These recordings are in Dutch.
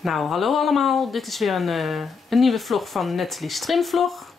Nou, hallo allemaal. Dit is weer een, eh, een nieuwe vlog van Nathalie's Trimvlog.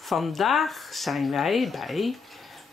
Vandaag zijn wij bij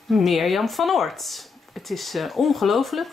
Mirjam van Oort. Het is eh, ongelooflijk,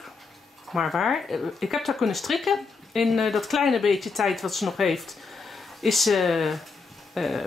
maar waar. Eh, ik heb daar kunnen strikken. In dat kleine beetje tijd wat ze nog heeft, is ze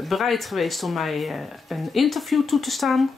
bereid geweest om mij een interview toe te staan.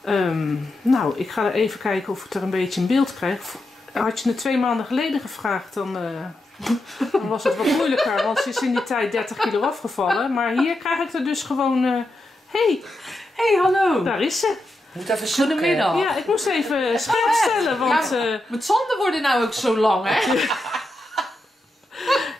Ehm, nou, ik ga even kijken of ik er een beetje een beeld krijg. Had je het twee maanden geleden gevraagd, dan, dan was het wat moeilijker. Want ze is in die tijd 30 kilo afgevallen. Maar hier krijg ik er dus gewoon... eh hey, Hey, hallo. daar is ze. Moet even zoeken. Goedemiddag. Ja, ik moest even scherp echt? stellen. Want, Ja, eh Mijn tanden worden nou ook zo lang, hè?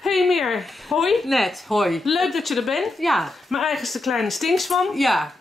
hey Meer, hoi. Net, hoi. Leuk dat je er bent. Ja, Mijn eigenste kleine stinksman. ja.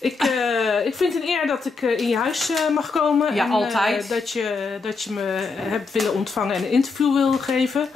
Ik, eh, ik vind het een eer dat ik eh, in je huis eh, mag komen. Ja, en, altijd. dat, je, dat je me hebt willen ontvangen en een interview wil geven.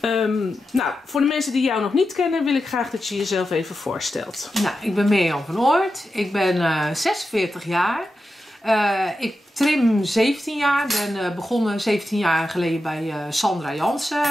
Ehm, nou, voor de mensen die jou nog niet kennen, wil ik graag dat je jezelf even voorstelt. Nou, ik ben Mirjam van Oort. Ik ben eh 46 jaar. Ik trim 17 jaar. Ben begonnen 17 jaar geleden bij Sandra Jansen.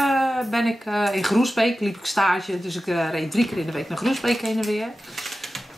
ben ik in Groesbeek. Liep ik stage. Dus ik reed drie keer in de week naar Groesbeek heen en weer.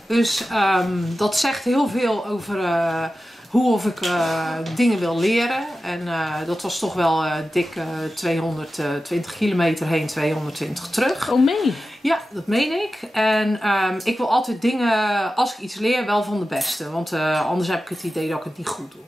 Dus ehm, dat zegt heel veel over eh, hoe of ik eh, dingen wil leren. En eh, dat was toch wel dik eh, 220 kilometer heen, 220 terug. Oh, mee. Ja, dat meen ik. En ehm, ik wil altijd dingen, als ik iets leer, wel van de beste. Want anders heb ik het idee dat ik het niet goed doe.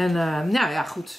En ehm, nou ja, goed,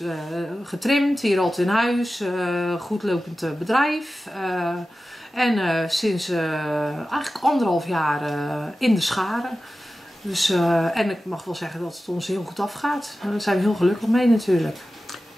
getrimd, hier altijd in huis, goed lopend bedrijf. En eh, sinds eh, eigenlijk anderhalf jaar eh, in de scharen. Dus, en ik mag wel zeggen dat het ons heel goed afgaat. Daar zijn we heel gelukkig mee natuurlijk.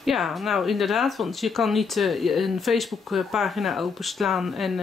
Ja, nou inderdaad, want je kan niet eh, een Facebookpagina openslaan en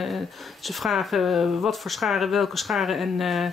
ze vragen wat voor scharen, welke scharen en eh,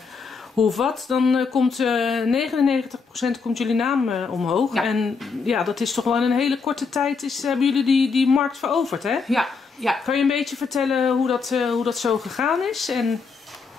hoe of wat. Dan komt eh 99% komt jullie naam omhoog. Ja. En ja, dat is toch wel in een hele korte tijd is, hebben jullie die, die markt veroverd, hè? Ja, ja. Kan je een beetje vertellen hoe dat, eh, hoe dat zo gegaan is? En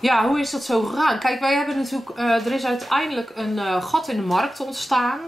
Ja, hoe is dat zo gegaan? Kijk, wij hebben natuurlijk, eh, er is uiteindelijk een eh, gat in de markt ontstaan.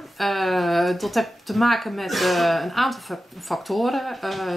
Dat heeft te maken met een aantal fa- factoren.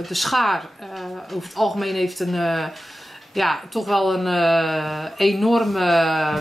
De schaar over het algemeen heeft een, ja, toch wel een enorme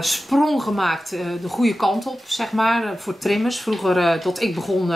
sprong gemaakt de goede kant op, zeg maar, voor trimmers. Vroeger, dat ik begon,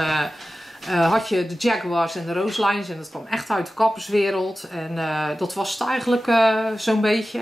eh, had je de Jaguars en de Roselines en dat kwam echt uit de kapperswereld. En eh, dat was het eigenlijk eh, zo'n beetje.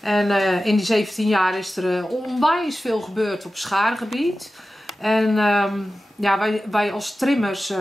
En in die 17 jaar is er onwijs veel gebeurd op schaargebied. En ehm, ja, wij, wij als trimmers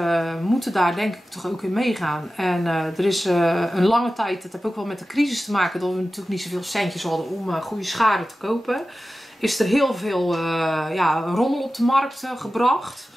moeten daar denk ik toch ook in meegaan. En er is een lange tijd, dat heeft ook wel met de crisis te maken, dat we natuurlijk niet zoveel centjes hadden om goede scharen te kopen. Is er heel veel ja, rommel op de markt gebracht.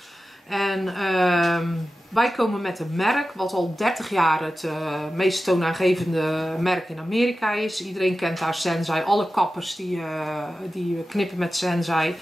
En ehm, wij komen met een merk wat al 30 jaar het eh, meest toonaangevende merk in Amerika is. Iedereen kent daar Sensei. Alle kappers die, eh, die knippen met Sensei.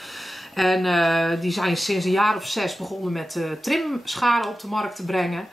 En eh, die zijn sinds een jaar of zes begonnen met trimscharen op de markt te brengen.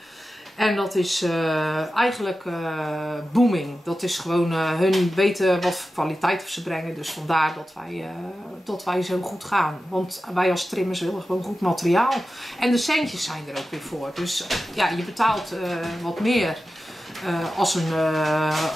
En dat is eh, eigenlijk eh, booming. Dat is gewoon, eh, hun weten wat voor kwaliteit ze brengen. Dus vandaar dat wij, dat wij zo goed gaan. Want wij als trimmers willen gewoon goed materiaal. En de centjes zijn er ook weer voor. Dus ja, je betaalt wat meer als, een,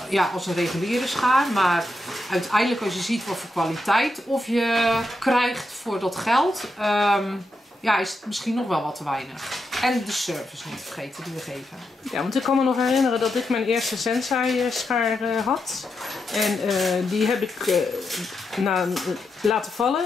ja, als een reguliere schaar. Maar uiteindelijk als je ziet wat voor kwaliteit of je krijgt voor dat geld... ehm, ja, is het misschien nog wel wat te weinig. En de service niet vergeten die we geven. Ja, want ik kan me nog herinneren dat ik mijn eerste Sensei-schaar eh, had. En eh, die heb ik eh, na, laten vallen,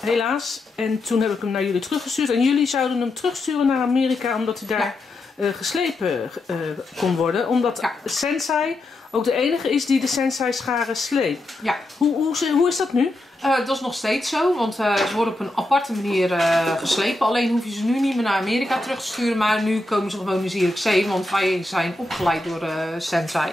helaas. En toen heb ik hem naar jullie teruggestuurd. En jullie zouden hem terugsturen naar Amerika, omdat hij daar eh, geslepen eh, kon worden. Omdat Ja. Sensei ook de enige is die de Sensei-scharen sleept. Ja, Hoe, hoe, hoe is dat nu? Eh, dat is nog steeds zo, want eh, ze worden op een aparte manier eh, geslepen. Alleen hoef je ze nu niet meer naar Amerika terug te sturen, maar nu komen ze gewoon in Zierikzee, want wij zijn opgeleid door eh Sensei.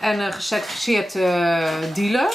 En gecertificeerd dealer.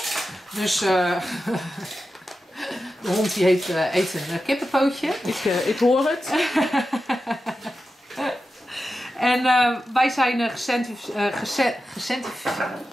Dus de hond die heet, eet een kippenpootje. Ik, ik hoor het. En wij zijn eh gecentrif- eh, gece- gecentrif-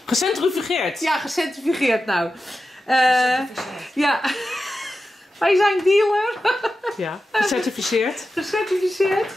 Gecentrifugeerd. ja, gecentrifugeerd nou. Eh, ja, wij zijn dealer. Ja, gecertificeerd. gecertificeerd.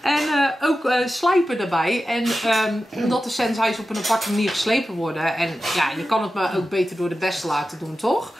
En eh, ook eh, slijpen erbij. En ehm, omdat de sensei's op een aparte manier geslepen worden. En ja, je kan het maar ook beter door de beste laten doen, toch?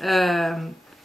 Ehm,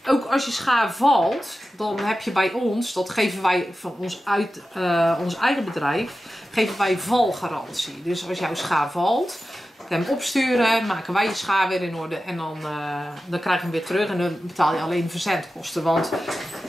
ook als je schaar valt, dan heb je bij ons, dat geven wij van ons, uit, eh, ons eigen bedrijf, geven wij valgarantie. Dus als jouw schaar valt, hem opsturen, maken wij je schaar weer in orde en dan, eh, dan krijg je hem weer terug en dan betaal je alleen verzendkosten. Want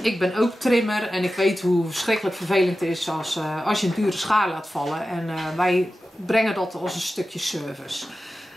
ik ben ook trimmer en ik weet hoe verschrikkelijk vervelend het is als, eh, als je een dure schaar laat vallen. En eh, wij brengen dat als een stukje service.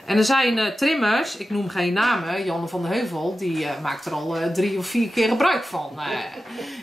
En er zijn trimmers, ik noem geen namen, Janne van de Heuvel, die maakt er al drie of vier keer gebruik van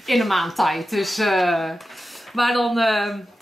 in een maand tijd. Dus, maar dan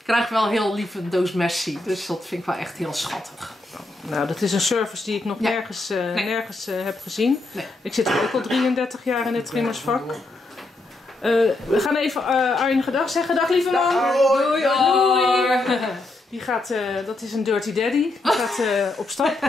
krijg ik wel heel lief een doos merci. Dus dat vind ik wel echt heel schattig. Nou, dat is een service die ik nog nergens, uh, nergens uh, heb gezien. Nee. Ik zit ook al 33 jaar in het trimmersvak. Uh, we gaan even Arjen gedag zeggen. Dag lieve man. Doei. Doei. Die gaat, dat is een dirty daddy. Die gaat op stap.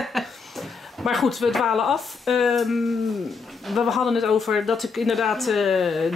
Maar goed, we dwalen af. Um, we, hadden het over dat ik inderdaad uh,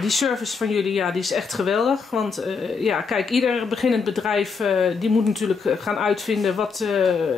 die service van jullie, ja, die is echt geweldig. Want uh, ja, kijk, ieder beginnend bedrijf uh, die moet natuurlijk gaan uitvinden wat,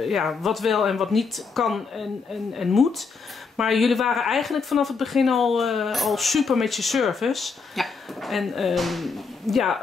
ja, wat wel en wat niet kan en, en, en moet. Maar jullie waren eigenlijk vanaf het begin al, al super met je service. Ja. En um, ja,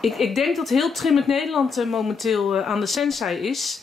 ik, ik denk dat heel Trimmend Nederland momenteel aan de Sensei is.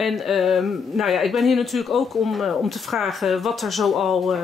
En um, nou ja, ik ben hier natuurlijk ook om, uh, om te vragen wat er zo al uh,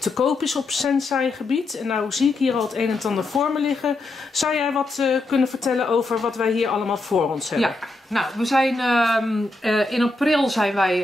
te koop is op Sensei gebied. En nou zie ik hier al het een en ander voor me liggen. Zou jij wat uh, kunnen vertellen over wat wij hier allemaal voor ons hebben? Ja, nou we zijn ehm, in april zijn wij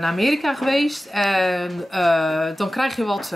naar Amerika geweest. En dan krijg je wat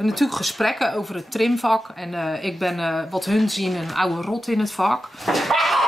natuurlijk gesprekken over het trimvak. En ik ben wat hun zien een oude rot in het vak.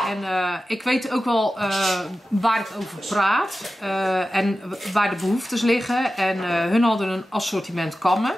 En uh, ik weet ook wel uh, waar ik over praat uh, en waar de behoeftes liggen. En hun hadden een assortiment kammen.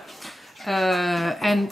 en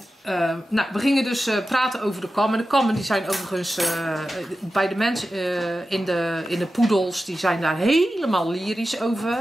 nou, we gingen dus praten over de kammen. De kammen die zijn overigens bij de mensen in, de, in de poedels, die zijn daar helemaal lyrisch over.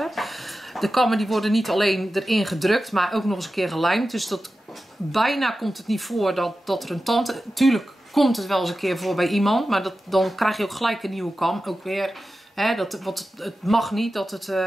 De kammen die worden niet alleen erin gedrukt, maar ook nog eens een keer gelijmd. Dus dat bijna komt het niet voor dat, dat er een tand... Tuurlijk komt het wel eens een keer voor bij iemand. Maar dat, dan krijg je ook gelijk een nieuwe kam. Ook weer, hè, dat, wat, het mag niet dat het, uh,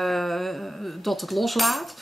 dat het loslaat.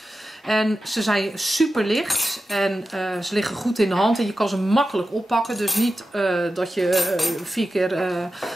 En ze zijn super licht en uh, ze liggen goed in de hand en je kan ze makkelijk oppakken. Dus niet uh, dat je vier keer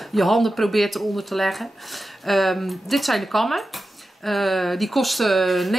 je handen probeert eronder te leggen. Um, dit zijn de kammen. Die kosten 29,95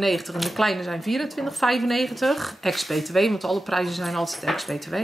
en de kleine zijn 24,95. Ex-BTW, want alle prijzen zijn altijd ex-BTW.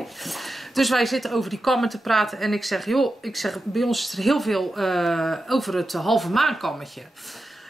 Dus wij zitten over die kammen te praten. En ik zeg, joh, ik zeg, bij ons is er heel veel uh, over het halve maankammetje.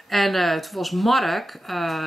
En uh, toen was Mark,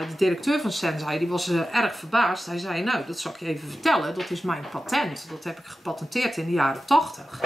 de directeur van Sensei, die was erg verbaasd. Hij zei, nou, dat zal ik je even vertellen. Dat is mijn patent. Dat heb ik gepatenteerd in de jaren 80.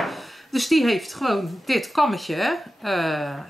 Dus die heeft gewoon dit kammetje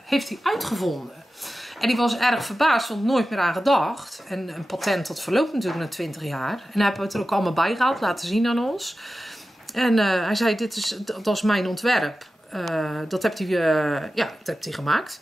heeft hij uitgevonden. En die was erg verbaasd, want nooit meer aan gedacht. En een patent dat verloopt natuurlijk na 20 jaar. En daar hebben we het er ook allemaal bij gehaald, laten zien aan ons. En uh, hij zei, dit is, dat is mijn ontwerp. Uh, dat hebt hij, uh, ja, dat hebt hij gemaakt.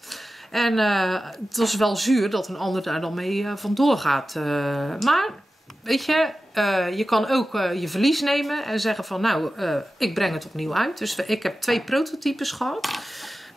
En het was wel zuur dat een ander daar dan mee vandoor gaat. maar, weet je, je kan ook je verlies nemen en zeggen van, nou, ik breng het opnieuw uit. Dus ik heb twee prototypes gehad.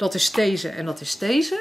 Dat is deze en dat is deze.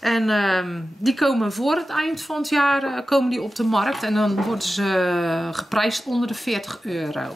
En ehm, die komen voor het eind van het jaar komen die op de markt. En dan worden ze geprijsd onder de 40 euro.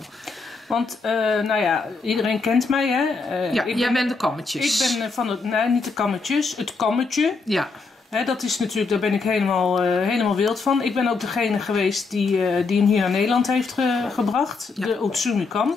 Want, uh, nou ja, iedereen kent mij, hè? Ja, jij bent de kammetjes. Ik ben van het, nee, niet de kammetjes, het kammetje. Ja. Hè, dat is natuurlijk, daar ben ik helemaal, helemaal wild van. Ik ben ook degene geweest die, die hem hier naar Nederland heeft ge gebracht, ja. de Otsumi kam.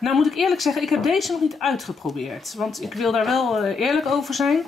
Nou moet ik eerlijk zeggen, ik heb deze nog niet uitgeprobeerd. Want ik wil daar wel eerlijk over zijn.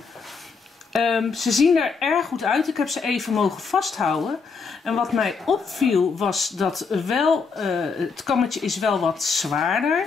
Um, ze zien er erg goed uit. Ik heb ze even mogen vasthouden. En wat mij opviel was dat wel, uh, het kammetje is wel wat zwaarder.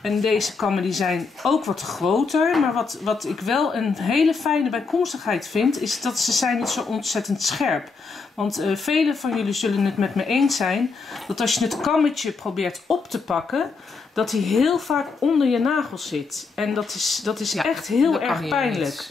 En deze kammen die zijn ook wat groter. Maar wat, wat ik wel een hele fijne bijkomstigheid vind, is dat ze zijn niet zo ontzettend scherp. Want uh, velen van jullie zullen het met me eens zijn dat als je het kammetje probeert op te pakken, dat hij heel vaak onder je nagels zit. En dat is, dat is ja, echt heel erg pijnlijk.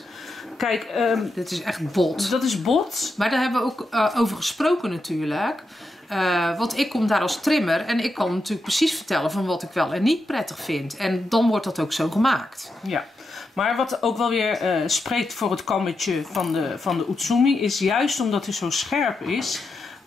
Kijk, um, dit is echt bot. Dat is bot. Maar daar hebben we ook uh, over gesproken natuurlijk. Uh, want ik kom daar als trimmer en ik kan natuurlijk precies vertellen van wat ik wel en niet prettig vind. En dan wordt dat ook zo gemaakt. Ja. Maar wat ook wel weer eh, spreekt voor het kammetje van de, van de Utsumi, is juist omdat hij zo scherp is,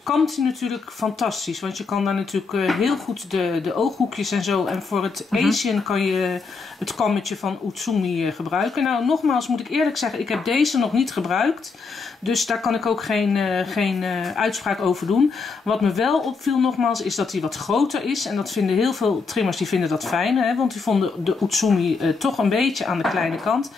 kamt hij natuurlijk fantastisch. Want je kan daar natuurlijk eh, heel goed de, de ooghoekjes en zo. En voor het Mhm. Asian kan je het kammetje van Utsumi eh, gebruiken. Nou, nogmaals moet ik eerlijk zeggen, ik heb deze nog niet gebruikt. Dus daar kan ik ook geen, eh, geen eh, uitspraak over doen. Wat me wel opviel nogmaals is dat hij wat groter is. En dat vinden heel veel trimmers die vinden dat fijn. Hè? Want die vonden de Utsumi eh, toch een beetje aan de kleine kant.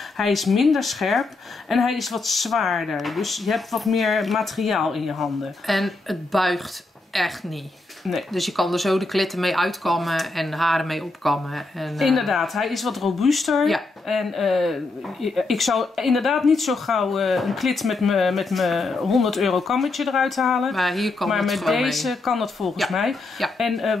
Hij is minder scherp en hij is wat zwaarder. Dus je hebt wat meer materiaal in je handen. En het buigt echt niet. Nee. Dus je kan er zo de klitten mee uitkammen en de haren mee opkammen. En, eh, Inderdaad, hij is wat robuuster. Ja. En eh, ik zou inderdaad niet zo gauw eh, een klit met mijn met me 100 euro kammetje eruit halen. Maar hier kan maar met deze mee. kan dat volgens Ja. mij. Ja. En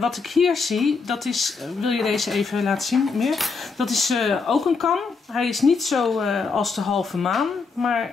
wat ik hier zie, dat is, wil je deze even laten zien meer? Dat is ook een kam. Hij is niet zo als de halve maan, maar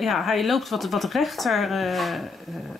ja, hij loopt wat, wat rechter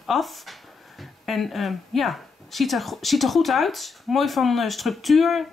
af. En eh, ja, ziet er, ziet er goed uit. Mooi van eh, structuur.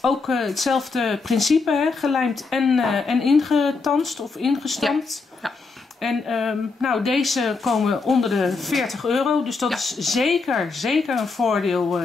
Ook eh, hetzelfde principe, hè? gelijmd en, eh, en ingetanst of ingestampt. Ja. En ehm, nou, deze komen onder de 40 euro. Dus dat Ja. is zeker, zeker een voordeel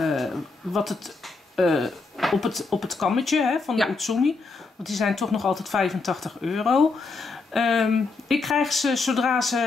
wat het, op, het, op het kammetje hè, van de. Utsumi. Want die zijn toch nog altijd 85 euro. Ehm, ik krijg ze zodra ze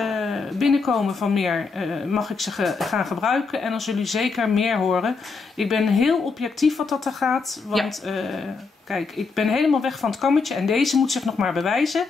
binnenkomen van meer, eh, mag ik ze ge- gaan gebruiken. En dan zullen jullie zeker meer horen. Ik ben heel objectief wat dat er gaat. Want eh, kijk, ik ben helemaal weg van het kammetje. En deze moet zich nog maar bewijzen.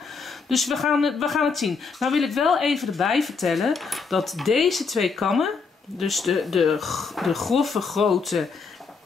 Dus we gaan, het- we gaan het zien. Nou wil ik wel even erbij vertellen dat deze twee kammen, dus de, de, de grove grote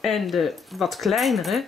en de wat kleinere,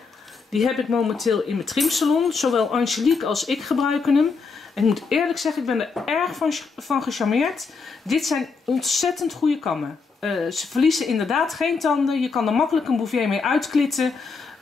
die heb ik momenteel in mijn trimsalon. Zowel Angelique als ik gebruiken hem. Ik moet eerlijk zeggen, ik ben er erg van, van gecharmeerd. Dit zijn ontzettend goede kammen. Eh, ze verliezen inderdaad geen tanden. Je kan er makkelijk een bouvier mee uitklitten.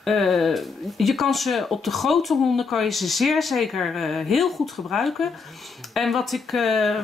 Eh, je kan ze op de grote honden kan je ze zeer zeker eh, heel goed gebruiken. En wat ik,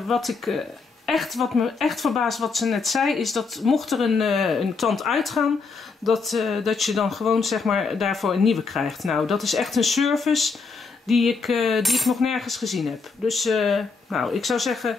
wat ik echt, wat me echt verbaast wat ze net zei, is dat mocht er een, een tand uitgaan, dat, dat je dan gewoon zeg maar daarvoor een nieuwe krijgt. Nou, dat is echt een service die ik, eh, die ik nog nergens gezien heb. Dus eh, nou, ik zou zeggen,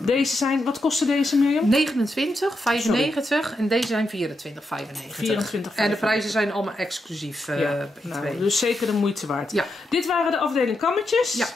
deze zijn, wat kostte deze Mirjam? 29, 95 en deze zijn 24, 95. 24, En de prijzen zijn allemaal exclusief eh Ja, nou, dus zeker de moeite waard. Ja. Dit waren de afdeling kammetjes. Ja.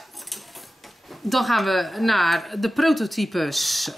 Dan gaan we naar de prototypes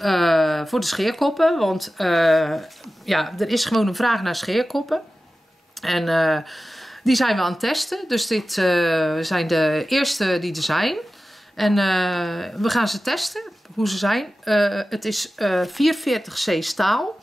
voor de scheerkoppen. Want ja, er is gewoon een vraag naar scheerkoppen. En die zijn we aan het testen. Dus dit eh, zijn de eerste die er zijn. En eh, we gaan ze testen, hoe ze zijn. Eh, het is eh 440C staal.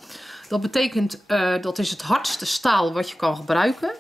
Dat betekent dat is het hardste staal wat je kan gebruiken.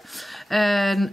En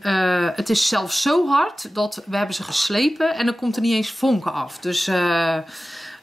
het is zelfs zo hard dat we hebben ze geslepen en dan komt er niet eens vonken af. Dus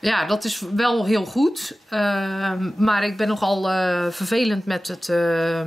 ja, dat is wel heel goed. Eh, maar ik ben nogal vervelend met het eh,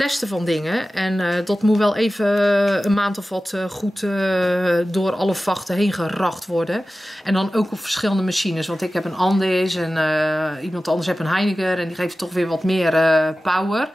testen van dingen. En eh, dat moet wel even een maand of wat eh, goed eh, door alle vachten heen geracht worden. En dan ook op verschillende machines. Want ik heb een Andes en eh, iemand anders heeft een Heineken. En die geeft toch weer wat meer eh, power.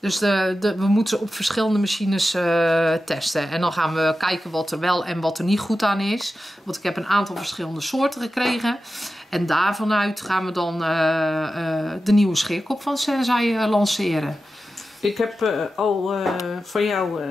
Dus de, we moeten op verschillende machines eh, testen. En dan gaan we kijken wat er wel en wat er niet goed aan is. Want ik heb een aantal verschillende soorten gekregen. En daarvanuit gaan we dan eh, eh, de nieuwe scheerkop van Sensei eh, lanceren. Ik heb eh, al eh, van jou eh,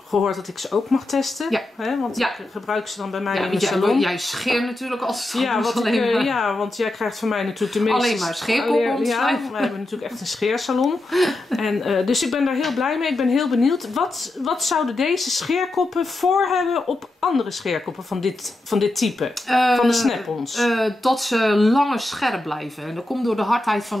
gehoord dat ik ze ook mag testen. Ja. Hè? Want Ja. ik gebruik ze dan bij mij Ja, in de want jij, salon. jij scheert natuurlijk als het Ja, ik, alleen eh, maar. ja, want jij krijgt van mij natuurlijk de meeste... Alleen maar scheerkoppen Ja, wij hebben natuurlijk echt een scheersalon. en, dus ik ben daar heel blij mee. Ik ben heel benieuwd. Wat, wat zouden deze scheerkoppen voor hebben op andere scheerkoppen van dit, van dit type? van de snap-ons? dat ze langer scherp blijven. En dat komt door de hardheid van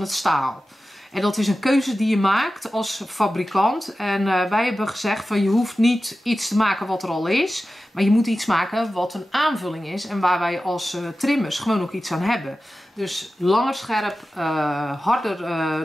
het staal. En dat is een keuze die je maakt als fabrikant. En eh, wij hebben gezegd van je hoeft niet iets te maken wat er al is. Maar je moet iets maken wat een aanvulling is. En waar wij als eh, trimmers gewoon ook iets aan hebben. Dus langer scherp, eh, harder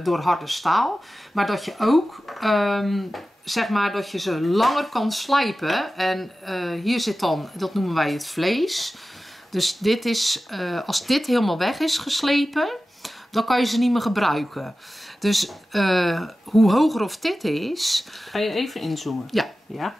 door harde staal. Maar dat je ook, ehm, zeg maar, dat je ze langer kan slijpen. En hier zit dan, dat noemen wij het vlees. Dus dit is, als dit helemaal weg is geslepen, dan kan je ze niet meer gebruiken. Dus eh, hoe hoger of dit is, Ga je even inzoomen? Ja. Ja.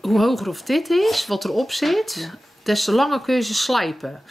hoe hoger of dit is, wat erop zit, des te langer kun je ze slijpen.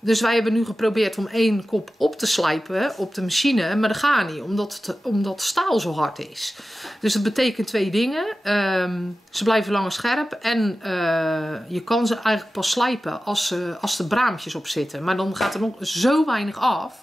Dus wij hebben nu geprobeerd om één kop op te slijpen op de machine, maar dat gaat niet, omdat, het, omdat staal zo hard is. Dus dat betekent twee dingen. Ehm, ze blijven langer scherp en eh, je kan ze eigenlijk pas slijpen als, ze als er braampjes op zitten. Maar dan gaat er nog zo weinig af.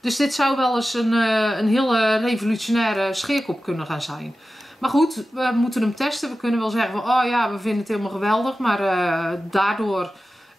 Dus dit zou wel eens een, uh, een hele revolutionaire scheerkop kunnen gaan zijn. Maar goed, we moeten hem testen. We kunnen wel zeggen van, oh ja, we vinden het helemaal geweldig. Maar uh, daardoor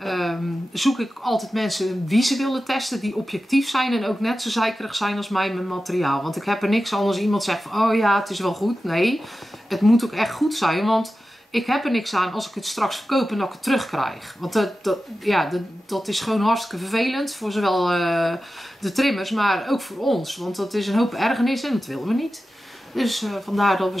um, zoek ik altijd mensen wie ze willen testen. Die objectief zijn en ook net zo zeikerig zijn als mij met materiaal. Want ik heb er niks anders. Iemand zegt van, oh ja, het is wel goed. Nee, het moet ook echt goed zijn. Want ik heb er niks aan als ik het straks verkoop en dat ik het terugkrijg. Want dat, dat, ja, dat, dat is gewoon hartstikke vervelend voor zowel uh, de trimmers, maar ook voor ons. Want dat is een hoop ergernis en dat willen we niet. Dus uh, vandaar dat we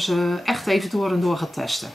ze echt even door en door gaan testen.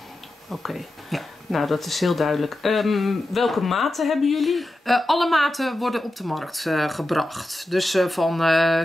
Oké. Okay. Ja. Nou, dat is heel duidelijk. Um, welke maten hebben jullie? Uh, alle maten worden op de markt uh, gebracht. Dus uh, van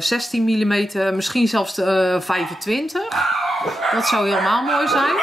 16 mm, misschien zelfs 25. Dat zou helemaal mooi zijn.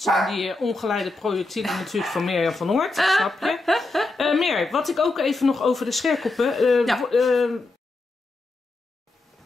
Zijn die ongeleide projectielen natuurlijk van Mirjam van Noord, snap je? Uh, Meer, wat ik ook even nog over de scherkoppen. Uh, ja. uh,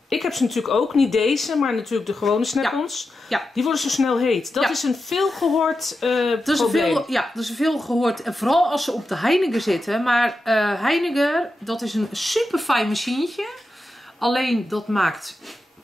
ik heb ze natuurlijk ook, niet deze, maar natuurlijk de gewone snap-ons. Ja. ja. Die worden zo snel heet. Dat ja. is een veel gehoord dat is probleem. Veel, ja, dat is veel gehoord. En vooral als ze op de Heiniger zitten. Maar Heiniger, dat is een super fijn machientje. Alleen dat maakt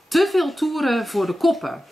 te veel toeren voor de koppen.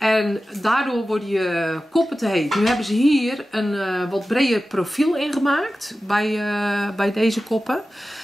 En daardoor worden je koppen te heet. Nu hebben ze hier een uh, wat breder profiel ingemaakt bij, uh, bij deze koppen.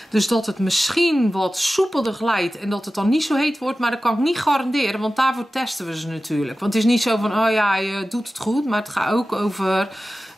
Dus dat het misschien wat soepelder glijdt en dat het dan niet zo heet wordt. Maar dat kan ik niet garanderen, want daarvoor testen we ze natuurlijk. Want het is niet zo van, oh ja, je doet het goed. Maar het gaat ook over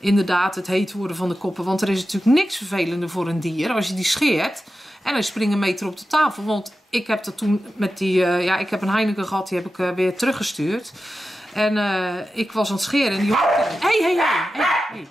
inderdaad het heet worden van de koppen. Want er is natuurlijk niks vervelender voor een dier als je die scheert. En hij springt een meter op de tafel. Want ik heb dat toen met die, uh, ja, ik heb een Heineken gehad, die heb ik weer teruggestuurd. En uh, ik was aan het scheren en die hond... Hé, hé, hé,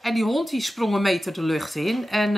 En die hond die sprong een meter de lucht in. En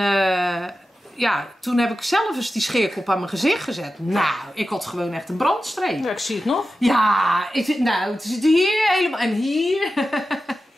ja, toen heb ik zelf eens die scheerkop aan mijn gezicht gezet. Nou, ik had gewoon echt een brandstreep. Ja, ik zie het nog. Ja, ik, nou, het zit hier helemaal en hier.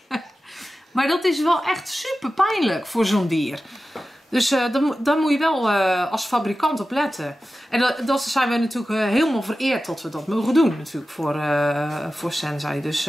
maar dat is wel echt super pijnlijk voor zo'n dier. Dus uh, dan, dan, moet je wel uh, als fabrikant op letten. En dat, dat zijn wij natuurlijk uh, helemaal vereerd dat we dat mogen doen natuurlijk voor, voor Sensei. Dus,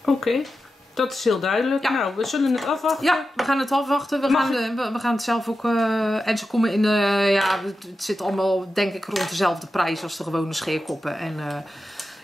Oké, okay. dat is heel duidelijk. Ja. Nou, we zullen het afwachten. Ja, we gaan het afwachten. We, gaan, we, we, gaan het zelf ook... en ze komen in... ja, het zit allemaal denk ik rond dezelfde prijs als de gewone scheerkoppen. En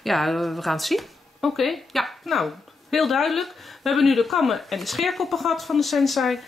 ja, we gaan het zien. Oké, okay. ja, nou, heel duidelijk. We hebben nu de kammen en de scheerkoppen gehad van de Sensei.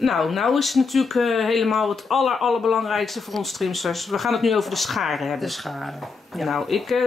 Nou, nou is het natuurlijk uh, helemaal het aller, allerbelangrijkste voor ons trimsters. We gaan het nu over de scharen hebben. De scharen. Ja. Nou, ik, uh,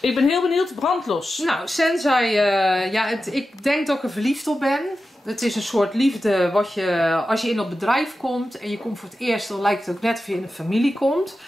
ik ben heel benieuwd. Brandlos. Nou, Sensei, uh, ja, het, ik denk dat ik er verliefd op ben. Het is een soort liefde wat je, als je in dat bedrijf komt en je komt voor het eerst, dan lijkt het ook net of je in een familie komt.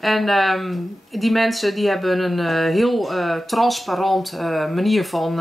En um, die mensen die hebben een uh, heel uh, transparant uh, manier van,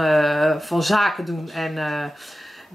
van zaken doen. En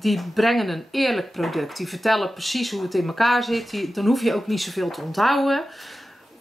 die brengen een eerlijk product. Die vertellen precies hoe het in elkaar zit. Die, dan hoef je ook niet zoveel te onthouden.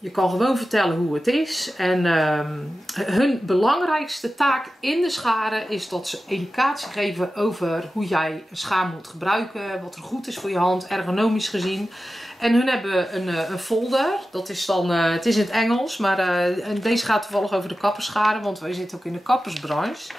Je kan gewoon vertellen hoe het is. En uh, hun belangrijkste taak in de scharen is dat ze educatie geven over hoe jij schaar moet gebruiken. Wat er goed is voor je hand, ergonomisch gezien. En hun hebben een, eh, een folder. Dat is dan, uh, het is in het Engels, maar uh, deze gaat toevallig over de kapperscharen, want wij zitten ook in de kappersbranche.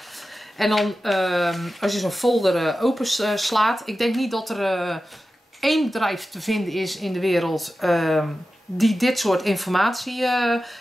En dan uh, als je zo'n folder uh, open slaat. Ik denk niet dat er uh, één bedrijf te vinden is in de wereld uh, die dit soort informatie...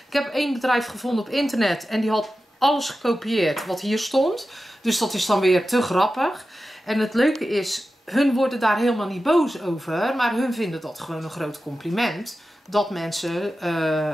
Ik heb één bedrijf gevonden op internet en die had alles gekopieerd wat hier stond. Dus dat is dan weer te grappig. En het leuke is, hun worden daar helemaal niet boos over. Maar hun vinden dat gewoon een groot compliment dat mensen uh,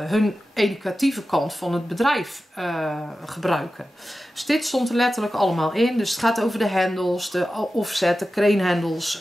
hun educatieve kant van het bedrijf uh, gebruiken. Dus dit stond er letterlijk allemaal in. Dus het gaat over de hendels, de offset, de crane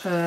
Uh,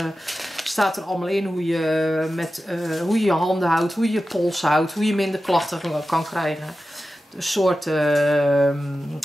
staat er allemaal in hoe je, met, hoe je je handen houdt, hoe je je pols houdt, hoe je minder klachten kan krijgen. De soorten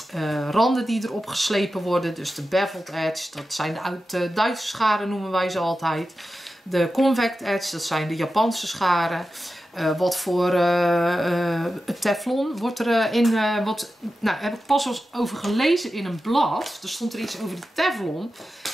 randen die erop geslepen worden. Dus de beveled edge, dat zijn de oude Duitse scharen noemen wij ze altijd. De convect edge, dat zijn de Japanse scharen. Eh, wat voor eh, eh, teflon wordt er in... wat, nou, heb ik pas eens over gelezen in een blad. Er stond er iets over de teflon.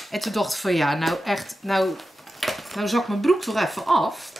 En toen dacht ik van ja, nou echt... Nou, nou zak mijn broek toch even af.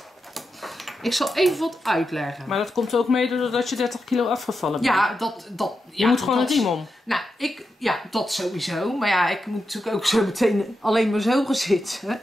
Ik zal even wat uitleggen. Maar dat komt ook mee doordat je 30 kilo afgevallen bent. ja, dat... dat Je ja, moet gewoon dat- een riem om. Nou, ik, ja, dat sowieso. Maar ja, ik moet natuurlijk ook zo meteen alleen maar zo gaan zitten.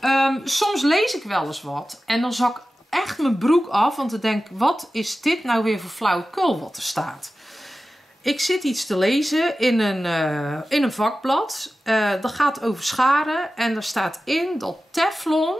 Ehm, soms lees ik wel eens wat en dan zak echt mijn broek af, want ik denk, wat is dit nou weer voor flauwekul wat er staat? Ik zit iets te lezen in een, eh, in een vakblad. Eh, dat gaat over scharen en er staat in dat Teflon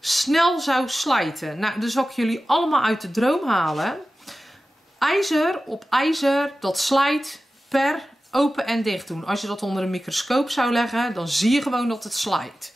snel zou slijten. Nou, dus zal ik jullie allemaal uit de droom halen. IJzer op ijzer, dat slijt per open en dicht doen. Als je dat onder een microscoop zou leggen, dan zie je gewoon dat het slijt.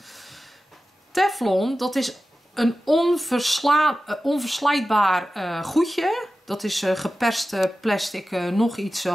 Teflon, dat is een onversla- eh, onverslijtbaar eh, goedje. Dat is eh, geperste plastic, nog iets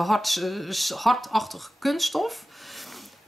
s- hardachtige kunststof.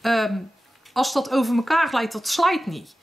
Ehm, als dat over elkaar glijdt, dat slijt niet.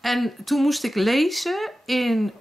En toen moest ik lezen in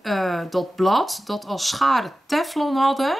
dat blad dat als scharen teflon hadden,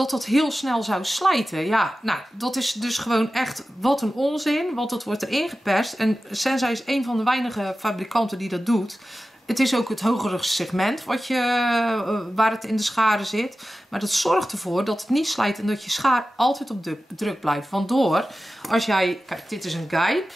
dat dat heel snel zou slijten. Ja, nou, dat is dus gewoon echt wat een onzin, want dat wordt erin geperst. En Sensei is een van de weinige fabrikanten die dat doet. Het is ook het hogere segment wat je, eh, waar het in de scharen zit. Maar dat zorgt ervoor dat het niet slijt en dat je schaar altijd op druk blijft. Want door, als jij, kijk, dit is een gijp.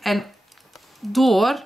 En door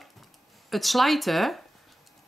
het slijten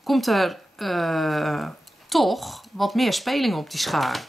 komt er eh, toch wat meer speling op die schaar.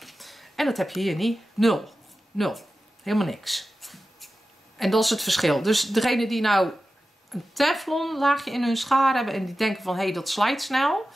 En dat heb je hier niet. Nul. Nul. Helemaal niks. En dat is het verschil. Dus degene die nou een teflon laagje in hun schaar hebben en die denken van hé, hey, dat slijt snel.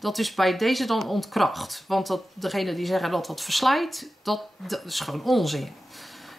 Dat is bij deze dan ontkracht. Want dat, degene die zeggen dat dat verslijt, dat, dat is gewoon onzin.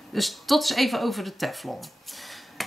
Dus dat is even over de teflon.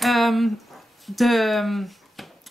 Ehm, de,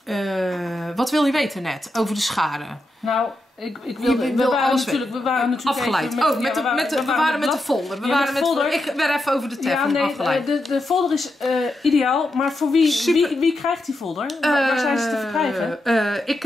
eh, wat wil je weten net over de scharen? Nou, ik, ik we waren natuurlijk, we waren natuurlijk Afgeleid. even oh, met ja, de, met de, we waren met de folder. We Ja, waren met met. Ik werd even over de Ja, teflon nee, afgeleid. de, de folder is eh, ideaal, maar voor wie, wie, wie krijgt die folder? Waar, waar zijn ze te Eh, verkrijgen? eh, ik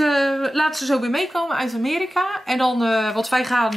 laat ze zo weer meekomen uit Amerika. En dan, want wij gaan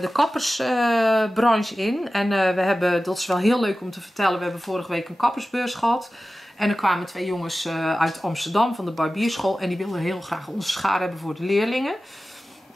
de kappersbranche in. En we hebben, dat is wel heel leuk om te vertellen, we hebben vorige week een kappersbeurs gehad. En er kwamen twee jongens uit Amsterdam van de barbierschool. En die wilden heel graag onze schaar hebben voor de leerlingen.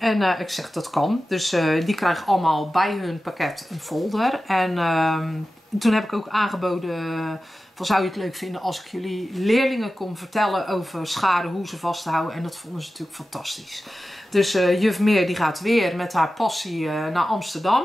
En eh, ik zeg dat kan. Dus eh, die krijgen allemaal bij hun pakket een folder. En ehm, toen heb ik ook aangeboden van zou je het leuk vinden als ik jullie leerlingen kom vertellen over scharen, hoe ze vasthouden. En dat vonden ze natuurlijk fantastisch. Dus eh, juf Meer die gaat weer met haar passie naar Amsterdam.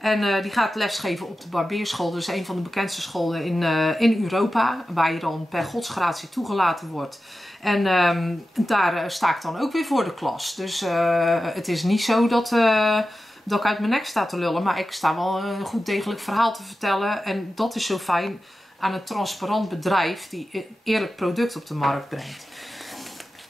En die gaat lesgeven op de barbierschool. Dus een van de bekendste scholen in, in Europa. Waar je dan per godsgratie toegelaten wordt. En ehm, daar eh, sta ik dan ook weer voor de klas. Dus eh, het is niet zo dat, eh, dat ik uit mijn nek sta te lullen. Maar ik sta wel een goed degelijk verhaal te vertellen. En dat is zo fijn aan een transparant bedrijf die een eerlijk product op de markt brengt.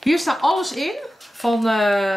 Hier staat alles in. Van,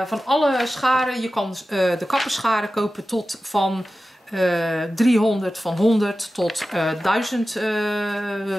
van alle scharen. Je kan de kapperscharen kopen tot van eh 300, van 100 tot eh 1000 eh,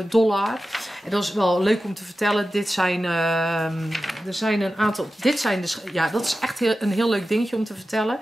dollar. En dat is wel leuk om te vertellen. Dit zijn, er zijn een aantal. Dit zijn de. Ja, dat is echt heel, een heel leuk dingetje om te vertellen.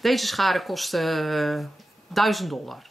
Deze scharen kosten eh, 1000 dollar.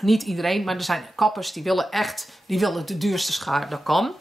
Niet iedereen, maar er zijn kappers die willen echt. Die willen de duurste schaar. Dat kan.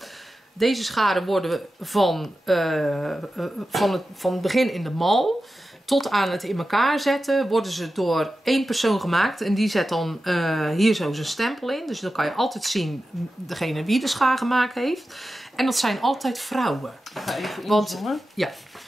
Deze scharen worden van, eh, eh, van, het, van het begin in de mal tot aan het in elkaar zetten, worden ze door één persoon gemaakt. En die zet dan eh, hier zo zijn stempel in. Dus dan kan je altijd zien degene wie de schaar gemaakt heeft. En dat zijn altijd vrouwen. Even want- inzoomen.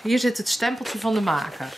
Hier zit het stempeltje van de maker.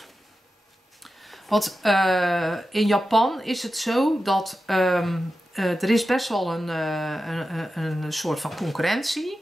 Want eh, in Japan is het zo dat ehm, eh, er is best wel een, een, een, een soort van concurrentie.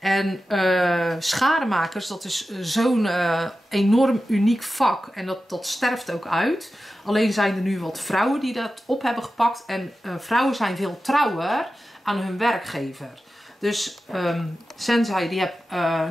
En eh schademakers, dat is eh, zo'n eh, enorm uniek vak. En dat, dat sterft ook uit. Alleen zijn er nu wat vrouwen die dat op hebben gepakt. En vrouwen zijn veel trouwer aan hun werkgever. Dus ehm Sensei die heeft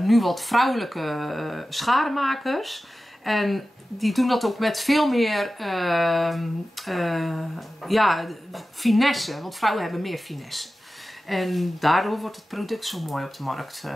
nu wat vrouwelijke schademakers. En die doen dat ook met veel meer ehm, eh, ja, finesse. Want vrouwen hebben meer finesse. En daardoor wordt het product zo mooi op de markt eh,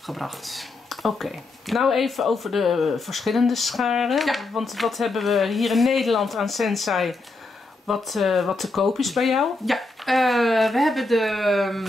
gebracht. Oké. Nou even over de verschillende scharen. Ja. Want wat hebben we hier in Nederland aan Sensei wat, eh, wat te koop is bij jou? Ja, eh, we hebben de, ehm,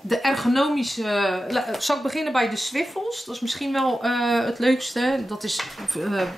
de ergonomische... Zal ik beginnen bij de Swiffels? Dat is misschien wel het leukste. Dat is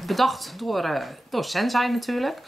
bedacht door, door Sensei natuurlijk.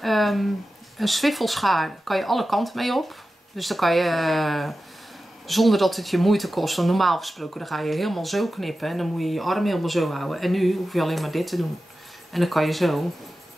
Ehm, een Swiffelschaar kan je alle kanten mee op. Dus dan kan je... eh, zonder dat het je moeite kost. Normaal gesproken dan ga je helemaal zo knippen. En dan moet je je arm helemaal zo houden. En nu hoef je alleen maar dit te doen. En dan kan je zo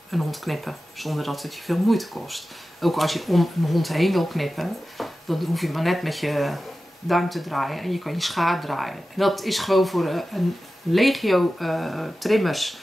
een hond knippen. Zonder dat het je veel moeite kost. Ook als je om een hond heen wil knippen. Dan hoef je maar net met je duim te draaien. En je kan je schaar draaien. En dat is gewoon voor eh, een legio eh, trimmers.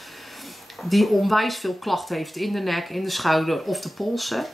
Die onwijs veel klachten heeft in de nek, in de schouder of de polsen.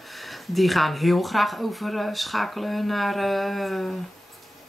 Die gaan heel graag overschakelen naar eh,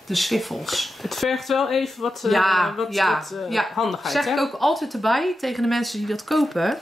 de swiffels. Het vergt wel even wat, eh, Ja, wat, ja, wat eh, ja. handigheid. zeg hè? ik ook altijd erbij tegen de mensen die dat kopen.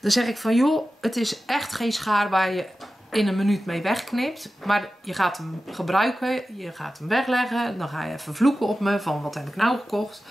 Dan zeg ik van joh, het is echt geen schaar waar je in een minuut mee wegknipt. Maar je gaat hem gebruiken, je gaat hem wegleggen. Dan ga je even vloeken op me van wat heb ik nou gekocht.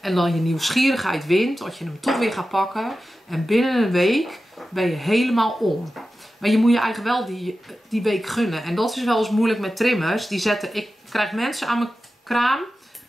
En dan je nieuwsgierigheid wint, dat je hem toch weer gaat pakken. En binnen een week ben je helemaal om. Maar je moet je eigenlijk wel die, die week gunnen. En dat is wel eens moeilijk met trimmers. Die zetten, ik krijg mensen aan mijn kraam.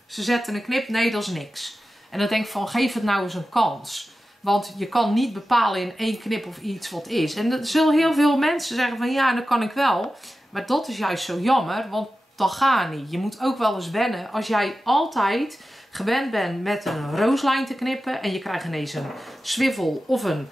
Ze zetten een knip, nee dat is niks. En dan denk ik van geef het nou eens een kans. Want je kan niet bepalen in één knip of iets wat is. En er zullen heel veel mensen zeggen van ja, dat kan ik wel. Maar dat is juist zo jammer, want dat gaat niet. Je moet ook wel eens wennen. Als jij altijd gewend bent met een rooslijn te knippen en je krijgt ineens een swivel of een...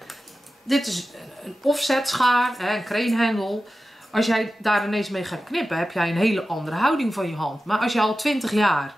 Dit is een offset schaar, een kreenhendel. Als jij daar ineens mee gaat knippen, heb jij een hele andere houding van je hand. Maar als je al 20 jaar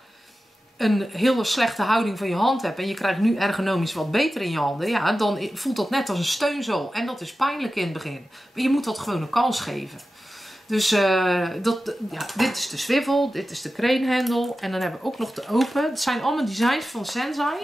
een hele slechte houding van je hand hebt en je krijgt nu ergonomisch wat beter in je handen, ja, dan voelt dat net als een steunzool. En dat is pijnlijk in het begin. Maar je moet dat gewoon een kans geven. Dus eh, dat, ja, dit is de swivel, dit is de kreenhendel en dan hebben we ook nog de open. Het zijn allemaal designs van Sensei.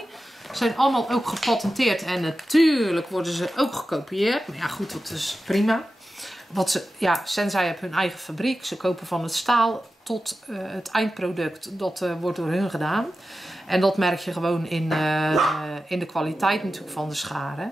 Zijn allemaal ook gepatenteerd en natuurlijk worden ze ook gekopieerd. Maar ja, goed, dat is prima. Wat ze, ja, Sensei heeft hun eigen fabriek. Ze kopen van het staal tot eh, het eindproduct. Dat eh, wordt door hun gedaan. En dat merk je gewoon in, eh, in de kwaliteit natuurlijk van de scharen.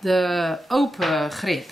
De open grip,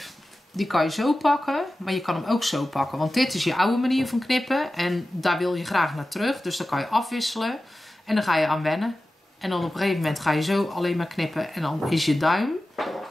die kan je zo pakken, maar je kan hem ook zo pakken. Want dit is je oude manier van knippen en daar wil je graag naar terug. Dus dan kan je afwisselen en dan ga je aan wennen. En dan op een gegeven moment ga je zo alleen maar knippen en dan is je duim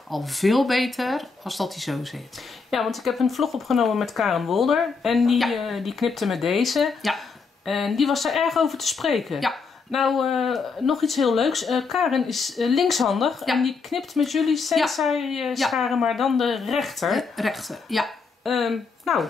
al veel beter als dat hij zo zit. Ja, want ik heb een vlog opgenomen met Karen Wolder. En die, Ja. eh, die knipte met deze. Ja. En die was er erg over te spreken. Ja. Nou, eh, nog iets heel leuks. Eh, Karen is linkshandig. Ja. En die knipt met jullie sensei Ja. scharen, maar dan de rechter. Rechter, ja. Ehm, nou,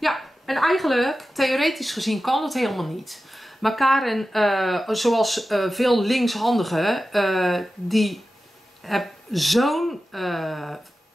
Ja, en eigenlijk, theoretisch gezien, kan dat helemaal niet. Maar Karen, eh, zoals eh, veel linkshandigen, eh, die hebben zo'n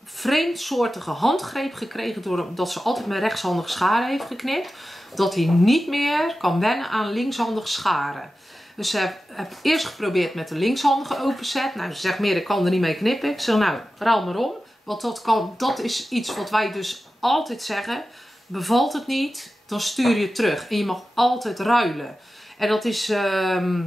vreemdsoortige handgreep gekregen doordat ze altijd met rechtshandig scharen heeft geknipt, dat hij niet meer kan wennen aan linkshandig scharen. Dus ze heeft, eerst geprobeerd met de linkshandige openset. Nou, ze zegt meer, ik kan er niet mee knippen. Ik zeg, nou, ruil maar om. Want dat, kan, dat is iets wat wij dus altijd zeggen. Bevalt het niet, dan stuur je terug. En je mag altijd ruilen. En dat is, ehm,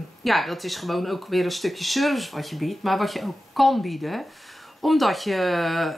ja, dat is gewoon ook weer een stukje service wat je biedt. Maar wat je ook kan bieden. Omdat je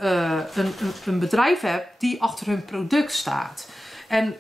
eh, een, een, bedrijf hebt die achter hun product staat. En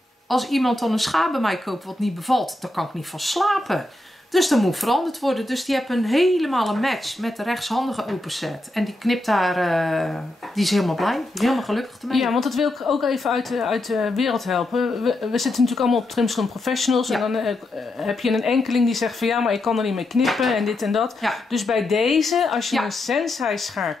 als iemand dan een schaar bij mij koopt wat niet bevalt, dan kan ik niet van slapen. Dus dat moet veranderd worden. Dus die hebben een helemaal een match met de rechtshandige openset. En die knipt daar, eh, die is helemaal blij. Die is helemaal gelukkig ermee. ja, want dat wil ik ook even uit de, uit de wereld helpen. We, we zitten natuurlijk allemaal op Trimsalon Professionals. Ja. En dan eh, heb je een enkeling die zegt van ja, maar ik kan er niet mee knippen en dit en dat. Ja. Dus bij deze, als je Ja. een sensei schaar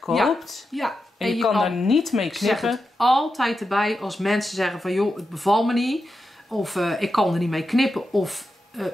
koopt... Ja. En je, kan, er niet mee knippen. het altijd erbij als mensen zeggen van joh, het bevalt me niet. Of eh, ik kan er niet mee knippen. Of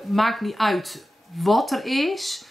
maakt niet uit wat er is.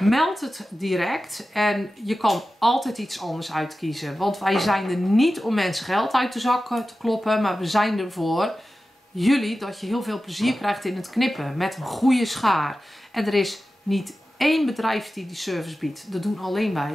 Meld het direct. En je kan altijd iets anders uitkiezen. Want wij zijn er niet om mensen geld uit de zak eh, te kloppen. Maar we zijn er voor jullie dat je heel veel plezier krijgt in het knippen. Met een goede schaar. En er is niet één bedrijf die die service biedt. Dat doen alleen wij.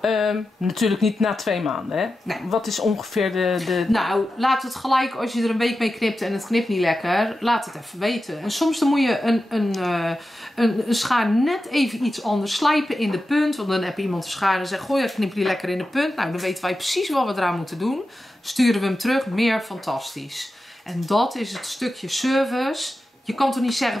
Ehm, natuurlijk niet na twee maanden, hè? Nee. Wat is ongeveer de... de... Nou, laat het gelijk, als je er een week mee knipt en het knipt niet lekker, laat het even weten. En soms dan moet je een, een, eh, een, een schaar net even iets anders slijpen in de punt. Want dan heb je iemand een schaar en zegt, gooi, knip knipt die lekker in de punt. Nou, dan weten wij precies wat we eraan moeten doen. Sturen we hem terug, meer fantastisch. En dat is het stukje service. Je kan toch niet zeggen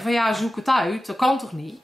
van ja, zoek het uit. Dat kan toch niet?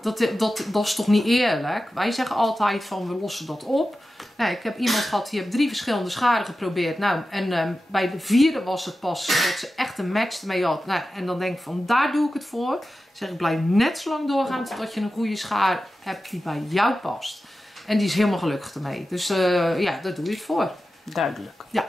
Dat, dat, dat is toch niet eerlijk? Wij zeggen altijd van we lossen dat op. Nou, ik heb iemand gehad die heeft drie verschillende scharen geprobeerd. Nou, en ehm, bij de vierde was het pas dat ze echt een match ermee had. Nou, en dan denk ik van daar doe ik het voor. Ik zeg ik blijf net zo lang doorgaan totdat je een goede schaar hebt die bij jou past. En die is helemaal gelukkig ermee. Dus eh, ja, daar doe je het voor. Duidelijk. Ja.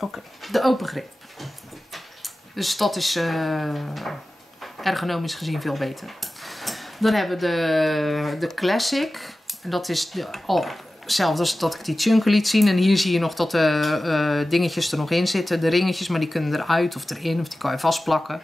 Oké. De open grip. Dus dat is eh, ergonomisch gezien veel beter. Dan hebben we de, de Classic. En dat is de, oh, hetzelfde als dat ik die chunken liet zien. En hier zie je nog dat de eh, dingetjes er nog in zitten. De ringetjes, maar die kunnen eruit of erin. Of die kan je vastplakken.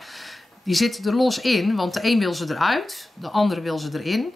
Die zitten er los in, want de een wil ze eruit. De andere wil ze erin.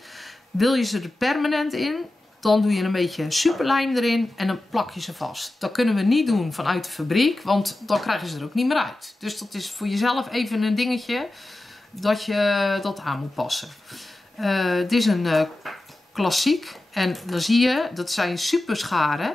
Wil je ze er permanent in, dan doe je een beetje superlijm erin en dan plak je ze vast. Dat kunnen we niet doen vanuit de fabriek, want dan krijgen ze er ook niet meer uit. Dus dat is voor jezelf even een dingetje dat je dat aan moet passen. Uh, dit is een uh, klassiek en dan zie je, dat zijn super scharen.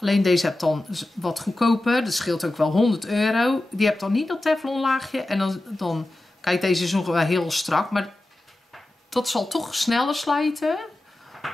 Alleen deze hebt dan wat goedkoper, dat scheelt ook wel 100 euro. Die hebt dan niet dat teflon laagje en dan, dan kijk deze is nog wel heel strak, maar dat zal toch sneller slijten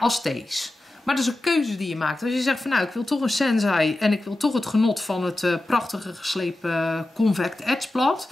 als deze. Maar dat is een keuze die je maakt. Als je zegt van nou, ik wil toch een Sensei en ik wil toch het genot van het uh, prachtige geslepen convect edge blad.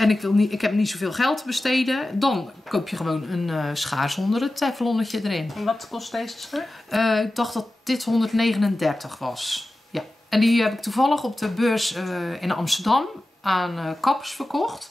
En ik, wil niet, ik heb niet zoveel geld te besteden. Dan koop je gewoon een uh, schaar zonder het teflonnetje erin. En wat kost deze schaar? Uh, ik dacht dat dit 139 was. Ja. En die heb ik toevallig op de beurs in Amsterdam aan kappers verkocht.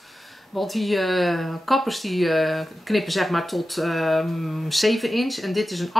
Want die kappers die knippen zeg maar tot um, ehm, 7 inch. En dit is een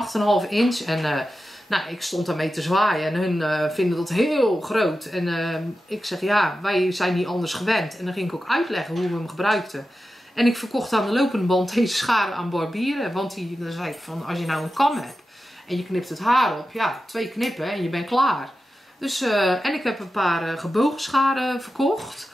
8,5 inch. En nou, ik stond daarmee te zwaaien. En hun vinden dat heel groot. En ehm, ik zeg ja, wij zijn niet anders gewend. En dan ging ik ook uitleggen hoe we hem gebruikten. En ik verkocht aan de lopende band deze scharen aan barbieren. Want die, dan zei ik van als je nou een kam hebt. En je knipt het haar op. Ja, twee knippen en je bent klaar. Dus, en ik heb een paar gebogen scharen verkocht.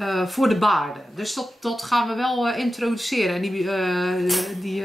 Uh, voor de baarden. Dus dat, dat gaan we wel uh, introduceren. En die, uh, die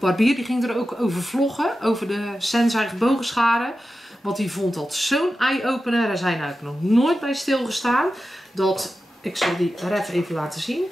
barbier die ging er ook over vloggen. Over de Sensei bogenscharen. Want die vond dat zo'n eye-opener. Daar zijn eigenlijk nog nooit bij stilgestaan. Dat, ik zal die ref even laten zien.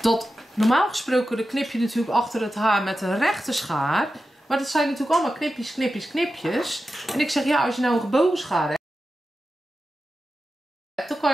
Dat normaal gesproken de knip je natuurlijk achter het haar met een rechte schaar. Maar dat zijn natuurlijk allemaal knipjes, knipjes, knipjes. En ik zeg ja, als je nou een gebogen schaar hebt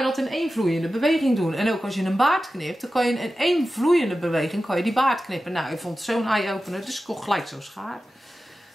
dat in één vloeiende beweging doen. En ook als je een baard knipt, dan kan je in één vloeiende beweging kan je die baard knippen. Nou, ik vond zo'n eye-opener, dus ik kocht gelijk zo'n schaar.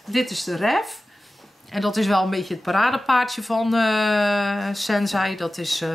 Dit is de ref. En dat is wel een beetje het paradepaardje van uh, Sensei. Dat is uh,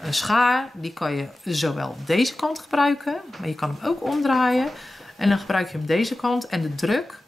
een schaar. Die kan je zowel deze kant gebruiken, maar je kan hem ook omdraaien. En dan gebruik je hem deze kant. En de druk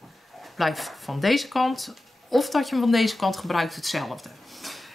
blijft van deze kant. Of dat je hem van deze kant gebruikt hetzelfde.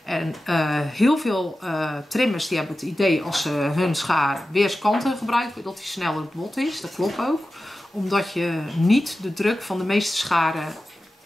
En uh, heel veel uh, trimmers die hebben het idee als ze hun schaar weerskanten gebruiken, dat die sneller bot is. Dat klopt ook. Omdat je niet de druk van de meeste scharen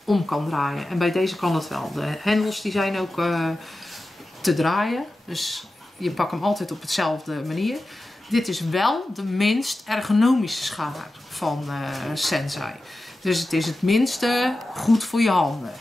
om kan draaien. En bij deze kan dat wel. De hendels die zijn ook uh, te draaien. Dus je pakt hem altijd op hetzelfde manier. Dit is wel de minst ergonomische schaar van Sensei. Dus het is het minste goed voor je handen.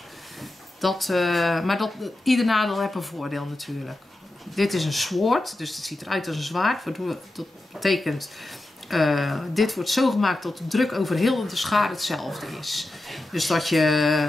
Dat, uh, maar dat, ieder nadeel heeft een voordeel natuurlijk. Dit is een sword, dus het ziet eruit als een zwaard. Dat betekent, uh, dit wordt zo gemaakt dat de druk over heel de schaar hetzelfde is. Dus dat je,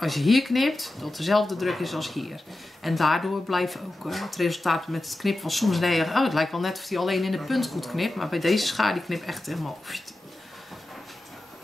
als je hier knipt, dat dezelfde druk is als hier. En daardoor blijft ook uh, het resultaat met het knippen van soms nee, oh, het lijkt wel net of hij alleen in de punt goed knipt. Maar bij deze schaar die knipt echt helemaal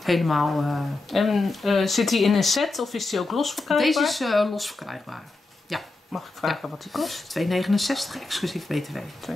helemaal... Uh... En uh, zit hij in een set of is hij ook los verkrijgbaar? Deze is uh, los verkrijgbaar. Ja. Mag ik vragen ja. wat die kost? 2,69 exclusief BTW. 2,69.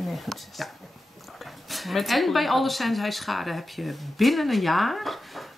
Ja. Okay. en bij alle Sensei schade heb je binnen een jaar,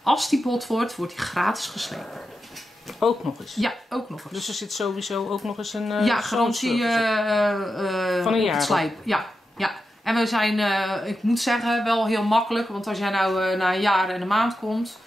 als die bot wordt, wordt die gratis geslepen. Ook nog eens? Ja, ook nog eens. Dus er zit sowieso ook nog eens een uh, Ja, garantie van een jaar. Slijp. Ja, ja. En we zijn, ik moet zeggen, wel heel makkelijk. Want als jij nou na een jaar en een maand komt,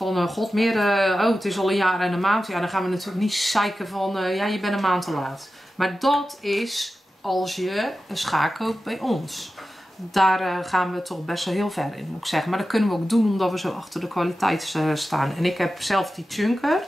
van eh, god meer, eh, oh het is al een jaar en een maand. Ja, dan gaan we natuurlijk niet zeiken van eh, ja, je bent een maand te laat. Maar dat is als je een schaar koopt bij ons. Daar gaan we toch best wel heel ver in, moet ik zeggen. Maar dat kunnen we ook doen omdat we zo achter de kwaliteit staan. En ik heb zelf die chunker.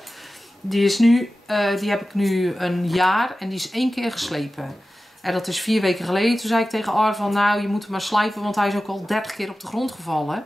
Die, is nu, die heb ik nu een jaar en die is één keer geslepen. En dat is vier weken geleden. Toen zei ik tegen Ar van nou je moet hem maar slijpen want hij is ook al 30 keer op de grond gevallen.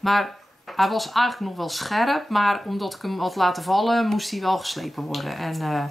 Maar hij was eigenlijk nog wel scherp. Maar omdat ik hem had laten vallen moest hij wel geslepen worden. En eh,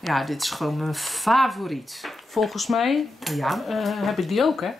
ja, dit is gewoon mijn favoriet. Volgens mij Ja, eh, heb ik die ook, hè?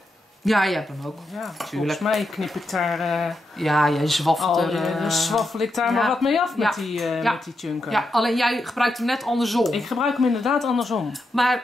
ja je hebt hem ook. Ja, volgens mij knip ik daar eh Ja, jij zwaft al, er. eh, dan zwaffel ik daar ja. maar wat mee af met, Ja. die, Ja. met die chunker. ja, alleen jij gebruikt hem net andersom. Ik gebruik hem inderdaad andersom. Maar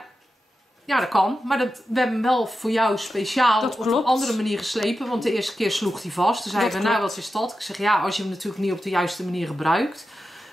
ja, dat kan. Maar dat, we hebben hem wel voor jou speciaal Dat op een andere manier geslepen. Want de eerste keer sloeg hij vast. Toen zeiden Dat we, nou wat is dat? Ik zeg, ja, als je hem natuurlijk niet op de juiste manier gebruikt,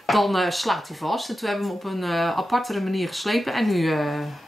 dan eh, slaat hij vast. En toen hebben we hem op een eh, apartere manier geslepen. En nu eh,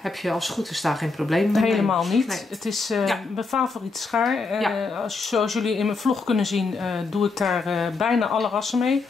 heb je als het goed is daar geen probleem mee. Helemaal niet. Nee. Het is Ja. mijn favoriete schaar. Ja. als, zoals jullie in mijn vlog kunnen zien, doe ik daar bijna alle rassen mee.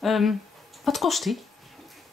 Ehm, wat kost die?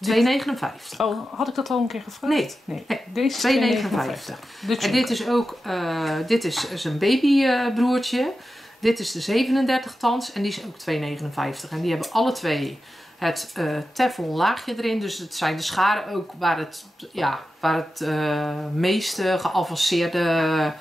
2,59. Oh, had ik dat al een keer gevraagd? Nee, nee. Nee, Deze is 2,59. 2,59. De En dit is ook, eh, dit is zijn babybroertje. dit is de 37 tans en die is ook 2,59. En die hebben alle twee het eh teflon laagje erin. Dus het zijn de scharen ook waar het, ja, waar het eh meeste geavanceerde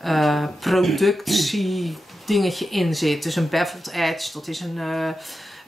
eh, productie dingetje in zit. Dus een beveled edge, dat is een... eh,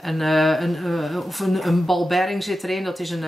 een, eh, een, eh, of een, een balbearing zit erin. Dat, is een,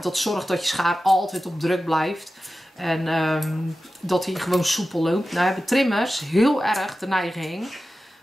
dat zorgt dat je schaar altijd op druk blijft. En ehm, dat hij gewoon soepel loopt. Nou hebben trimmers heel erg de neiging.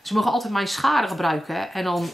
Ze mogen altijd mijn scharen gebruiken. En dan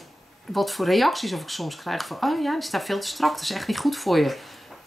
wat voor reacties of ik soms krijg van... Oh ja, die staat veel te strak. Dat is echt niet goed voor je.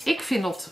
Ik vind dat...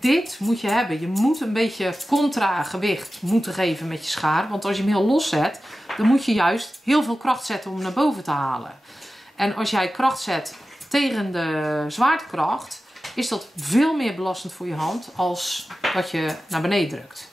Dit moet je hebben. Je moet een beetje contra-gewicht moeten geven met je schaar. Want als je hem heel los zet... Dan moet je juist heel veel kracht zetten om hem naar boven te halen. En als jij kracht zet tegen de zwaartekracht... Is dat veel meer belastend voor je hand als dat je naar beneden drukt.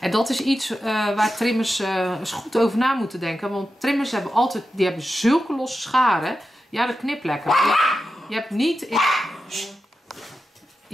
En dat is iets eh, waar trimmers eh, eens goed over na moeten denken. Want trimmers hebben altijd, die hebben zulke losse scharen. Ja, dat knipt lekker. Je, je hebt niet in,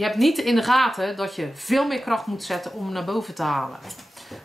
je hebt niet in de gaten dat je veel meer kracht moet zetten om hem naar boven te halen.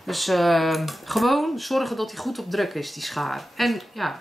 Dus eh, gewoon zorgen dat hij goed op druk is, die schaar. En ja,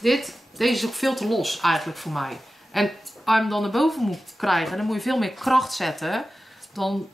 dit, deze is ook veel te los eigenlijk voor mij. En als je hem dan naar boven moet krijgen, dan moet je veel meer kracht zetten dan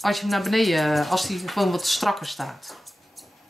als je hem naar beneden, als die gewoon wat strakker staat.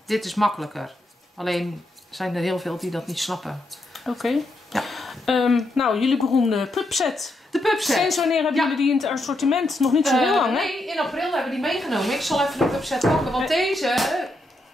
Dit is makkelijker. Alleen zijn er heel veel die dat niet snappen. Oké. Ja. Ehm, nou, jullie beroemde pubset. De pubset. Sinds wanneer hebben jullie die in het assortiment? Nog niet zo Eh, heel lang, hè? Nee, in april hebben die meegenomen. Ik zal even de pubset pakken. Want deze,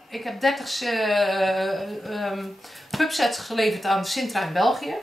ik heb 30 eh, ehm, pubsets geleverd aan Sintra in België.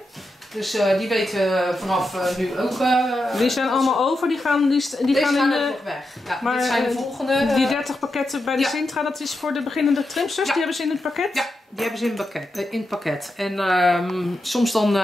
Dus eh, die weten vanaf eh, nu ook. eh, Die zijn allemaal over, die gaan, die, die Deze gaan gaan in de... weg. Ja, maar, dit zijn de eh, volgende. Die 30 pakketten bij de Ja. Sintra, dat is voor de beginnende trimsters. Ja. Die hebben ze in het pakket. Ja, die hebben ze in, pakket, eh, in het pakket. En ehm, soms dan.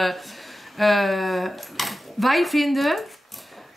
Wij vinden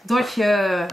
dat je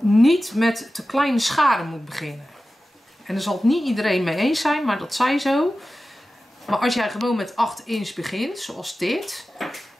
niet met te kleine scharen moet beginnen. En daar zal het niet iedereen mee eens zijn, maar dat zij zo. Maar als jij gewoon met 8 inch begint, zoals dit,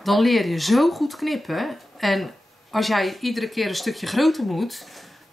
dan leer je zo goed knippen. En als jij iedere keer een stukje groter moet,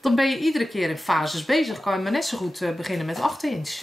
dan ben je iedere keer in fases bezig. Kan je maar net zo goed eh, beginnen met 8 inch.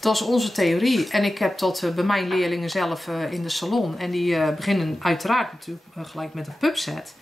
Dat is onze theorie. En ik heb dat eh, bij mijn leerlingen zelf eh, in de salon. En die eh, beginnen uiteraard natuurlijk gelijk met een pubset.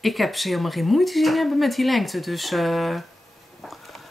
Ik heb ze helemaal geen moeite zien hebben met die lengte. Dus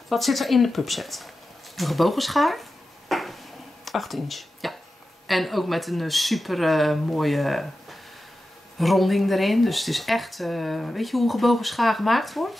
Wat zit er in de pubset? een gebogen schaar. 8 inch. En ook met een super mooie ronding erin. Dus het is echt... weet je hoe een gebogen schaar gemaakt wordt?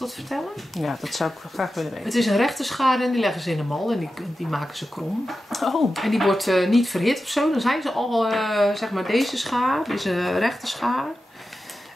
Dat vertellen? Ja, dat zou ik graag willen weten. Het is een rechte schaar en die leggen ze in een mal. En die, die maken ze krom. Oh, En die wordt eh, niet verhit of zo. Dan zijn ze al, eh, zeg maar, deze schaar. Een rechte schaar.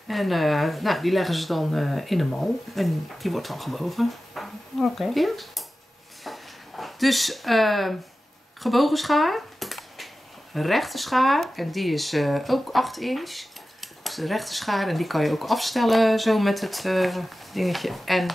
En eh, nou, die leggen ze dan eh, in een mal. En die wordt dan gebogen. oké. Eerst. Dus gebogen schaar. Rechte schaar. En die is eh, ook 8 inch. Dus de rechte schaar. En die kan je ook afstellen zo met het eh, dingetje. En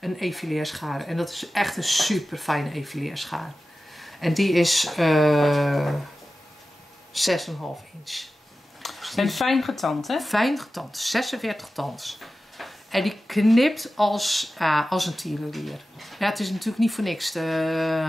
een effileerschaar. En dat is echt een super fijne effileerschaar. En die is... eh, inch. En fijn getand, hè? Fijn getand, 46 tands. En die knipt als, uh, als een tierenlier. Ja, het is natuurlijk niet voor niks de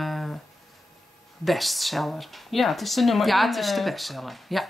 bestseller. Ja, het is de nummer Ja, het is de eh, bestseller. Ja.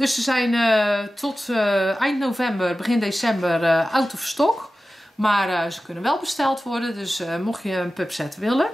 Dus ze zijn eh, tot eh, eind november, begin december eh, out of stock. Maar ze kunnen wel besteld worden. Dus mocht je een pubset willen,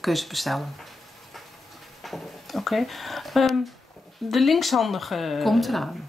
kun je ze bestellen. Oké. Ehm, de linkshandige... Komt eraan.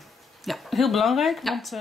Heel belangrijk, Ja. want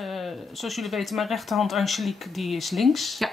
zoals jullie weten, mijn rechterhand Angelique die is links. Ja.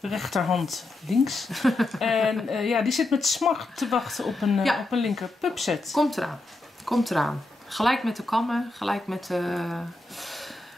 Rechterhand links. en ja, die zit met smacht te wachten op een, Ja. op een linker pubset. Komt eraan. Komt eraan. Gelijk met de kammen, gelijk met de,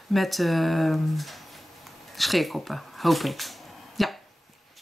met de scheerkoppen, hoop ik.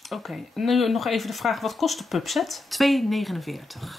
Oké, nu nog even de vraag, wat kost de pubset? 2,49.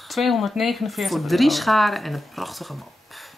249 Voor euro. drie scharen en een prachtige map.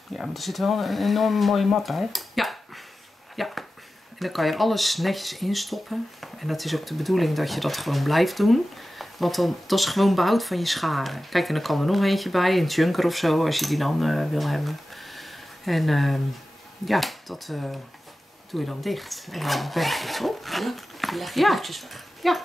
Ja, maar er zit wel een enorm mooie mat bij. En dan kan je alles netjes instoppen. En dat is ook de bedoeling dat je dat gewoon blijft doen. Want dan, dat is gewoon behoud van je scharen. Kijk, en dan kan er nog eentje bij, een junker of zo, als je die dan eh, wil hebben. En ehm, ja, dat eh, doe je dan dicht. En dan berg je het op. Leg je Ja. weg.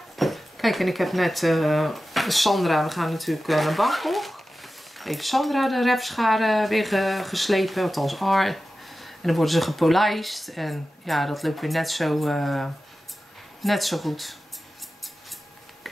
Kijk, en ik heb net eh, Sandra, we gaan natuurlijk naar Bangkok. Heeft Sandra de repscharen weer ge- geslepen, althans R. En dan worden ze gepolijst. En ja, dat loopt weer net zo, net zo goed.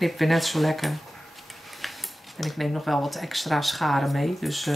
Knipt weer net zo lekker. En ik neem nog wel wat extra scharen mee. Dus eh,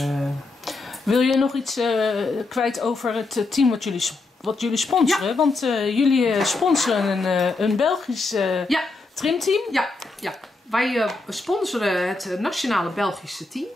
Wil je nog iets eh, kwijt over het eh, team wat jullie, wat jullie sponsoren? Want jullie sponsoren een, een Belgisch Ja. trimteam. Ja, ja. wij sponsoren het nationale Belgische team.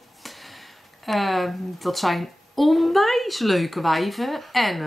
Ehm, dat zijn onwijs leuke wijven en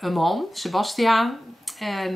een man, Sebastiaan. En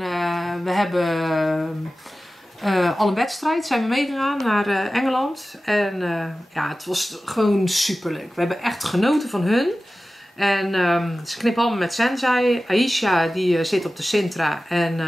we hebben eh, al een wedstrijd, zijn we meegegaan naar eh, Engeland. En eh, ja, het was gewoon superleuk. We hebben echt genoten van hun. En ehm, ze knippen allemaal met Sensei. Aisha die zit op de Sintra. En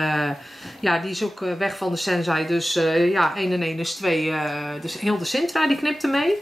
ja, die is ook weg van de Sensei. Dus ja, 1 en 1 is 2. eh, dus heel de Sintra die knipt mee.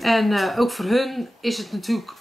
En ook voor hun is het natuurlijk...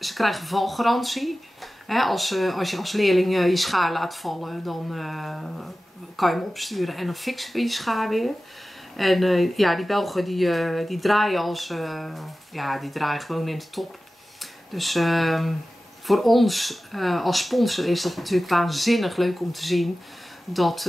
Ze krijgen valgarantie. Hè, als, eh, als je als leerling eh, je schaar laat vallen, dan eh, kan je hem opsturen en dan fixen we je schaar weer. En ja, die Belgen die, die draaien als... ja, die draaien gewoon in de top. Dus ehm, voor ons als sponsor is dat natuurlijk waanzinnig leuk om te zien dat,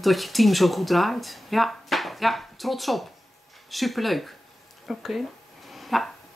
dat je team zo goed draait. Ja, ja trots op. Superleuk. Oké.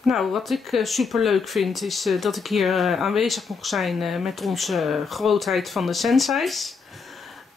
Nou, wat ik super superleuk vind is eh, dat ik hier eh, aanwezig mocht zijn eh, met onze grootheid van de Sensei's.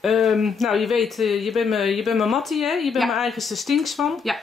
Ehm, nou, je weet, eh, je bent mijn je bent mijn Mattie, hè? Je bent Ja. mijn eigenste stinks van. Ja.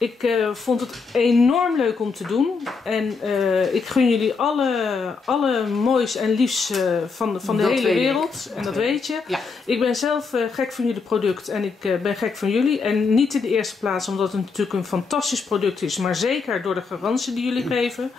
Ik eh, vond het enorm leuk om te doen. En eh, ik gun jullie alle, alle moois en liefs eh, van, de- van de Dat hele ik. wereld. En dat weet je. Ja. Ik ben zelf gek van jullie product en ik ben gek van jullie. En niet in de eerste plaats omdat het natuurlijk een fantastisch product is, maar zeker door de garantie die jullie geven,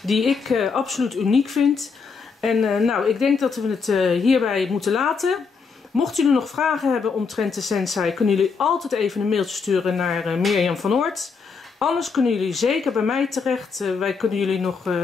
die ik absoluut uniek vind. En nou, ik denk dat we het hierbij moeten laten. Mochten jullie nog vragen hebben omtrent de Sensei, kunnen jullie altijd even een mailtje sturen naar eh, Mirjam van Oort. Anders kunnen jullie zeker bij mij terecht. Eh, wij kunnen jullie nog eh,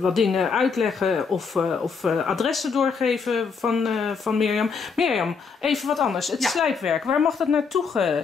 wat dingen uitleggen of, of adressen doorgeven van, van Mirjam. Mirjam, even wat anders. Het Ja. slijpwerk, waar mag dat naartoe ge,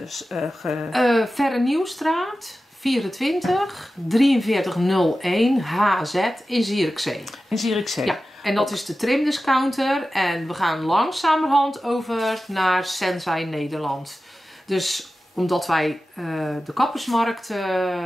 ge- Verre Nieuwstraat 24 4301 HZ in Zierikzee. in Zierikzee? Ja, en dat is de trimdiscounter. En we gaan langzamerhand over naar Sensei Nederland. Dus omdat wij eh, de kappersmarkt eh,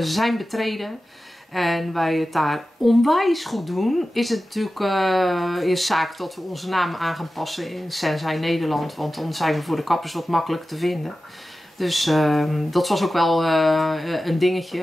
zijn betreden en wij het daar onwijs goed doen, is het natuurlijk eh is zaak dat we onze naam aan gaan passen in Sensei Nederland. Want dan zijn we voor de kappers wat makkelijker te vinden. Dus ehm, dat was ook wel eh, een dingetje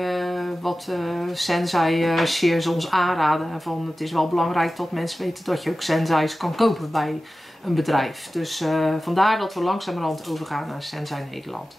wat eh Sensei eh Shears ons aanraden. Van het is wel belangrijk dat mensen weten dat je ook Sensei's kan kopen bij een bedrijf. Dus vandaar dat we langzamerhand overgaan naar Sensei Nederland.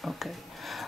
Oké.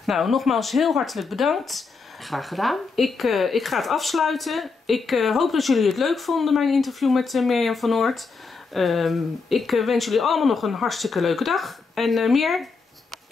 Nou, nogmaals heel hartelijk bedankt. Graag gedaan. Ik, ik ga het afsluiten. Ik hoop dat jullie het leuk vonden, mijn interview met Mirjam van Oort. Ehm, ik wens jullie allemaal nog een hartstikke leuke dag. En meer,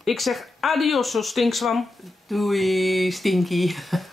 ik zeg adios, zo stinkswam. Doei, Stinky.